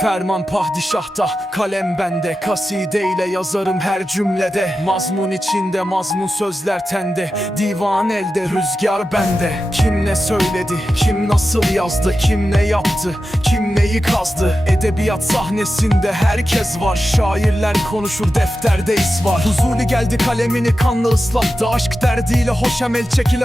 Ferman padişahta, kalem bende Kasideyle yazarım her cümlede. Mazmun içinde mazmun sözler tende. Divan elde rüzgar bende. Kim ne söyledi, kim nasıl yazdı Kim ne yaptı, kim neyi kazdı. Edebiyat sahnesinde herkes var. Şairler konuşur defterde is var. Huzuli geldi kalemini kanla ıslattı. Aşk derdiyle hoş emel çekil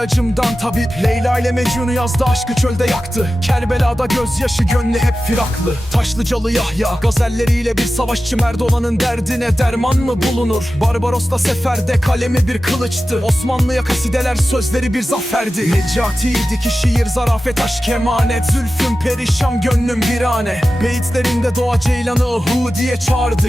acımdan. Tabip Leyla ile Mecnun'u yazdı aşkı çölde yaktı. Kerbela'da gözyaşı gönlü hep firaklı. Taşlıcalı Yahya gazelleriyle bir savaşçı. Merdolan'ın derdine derman mı bulunur? Barbaros'ta seferde kalemi bir kılıçtı. Osmanlı'ya kasideler sözleri bir zaferdi. Necati'ydi ki şiir zarafet aşk emanet. Zülfüm perişan gönlüm virane Beyitlerinde doğa ceylanı hu diye çağırdı.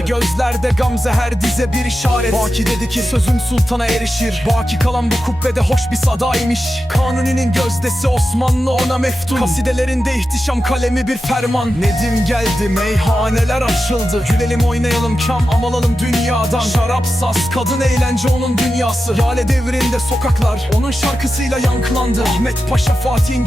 Gözlerde gamze her dize bir işaret. Baki dedi ki sözüm sultana erişir. Baki kalan bu kubbede hoş bir sadaymış. Kanuni'nin gözdesi Osmanlı ona meftun. Kasidelerinde ihtişam kalemi bir ferman. Nedim geldi meyhaneler açıldı. Gülelim oynayalım kam amalalım dünyadan. Şarap saz kadın eğlence onun dünyası. Yale devrinde sokaklar onun şarkısıyla yankılandı. Ahmet Paşa Fatih'in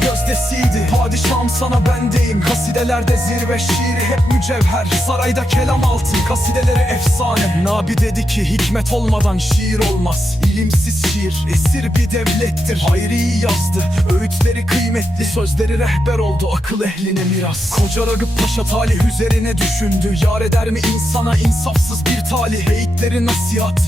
gözdesiydi. Padişahım sana bendeyim Kasidelerde zirve şiiri hep mücevher. Sarayda kelam altın kasideleri efsane. Nabi dedi ki hikmet olmadan şiir olmaz. İlimsiz şiir esir bir devlettir. Hayri'yi yazdı öğütleri kıymetli. Sözleri rehber oldu akıl ehline miras. Koca Ragıp Paşa talih üzerine düşündü. Yar eder mi insana insafsız bir talih? Beyitleri nasihat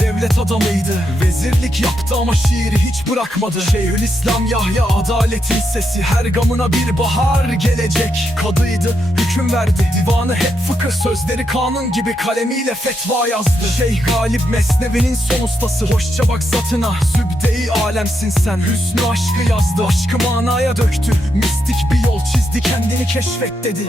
devlet adamıydı. Vezirlik yaptı ama şiiri hiç bırakmadı. Şeyhülislam Yahya adaletin sesi Her gamına bir bahar gelecek. Kadıydı hüküm verdi. Divanı hep fıkıh Sözleri kanun gibi kalemiyle fetva yazdı. Şeyh Galip Mesnevi'nin son ustası. Hoşça bak zatına Zübde-i alemsin sen. Hüsnü aşkı yazdı Aşkı manaya döktü. Mistik bir yol çizdi kendini keşfet dedi.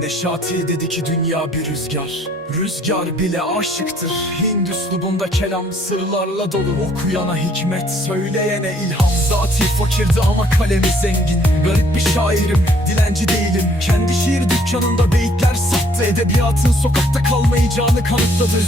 Neşati dedi ki dünya bir rüzgar. Rüzgar bile aşıktır. Hind üslubunda kelam sırlarla dolu. Okuyana hikmet söyleyene ilham. Zati fakirdi ama kalemi zengin. Garip bir şairim dilenci değilim. Kendi şiir dükkanında beyitler sattı. Edebiyatın sokakta kalmayacağını kanıtladı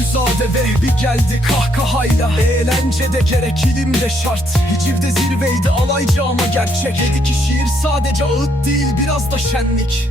Sümbülzade Vehbi geldi kahkahayla. Eğlence de gerek ilim de şart. Hicivde zirveydi alaycı ama gerçek. Dedi ki şiir sadece ağıt değil biraz da şenlik